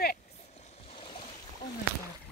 tricks. Oh my god.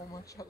So much other.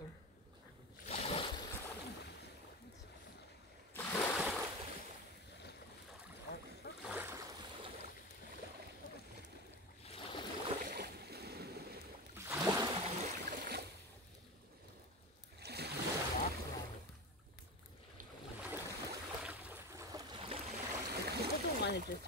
Just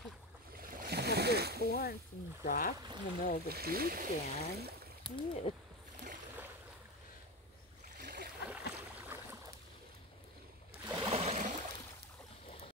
put their and rocks in the middle of the beach down.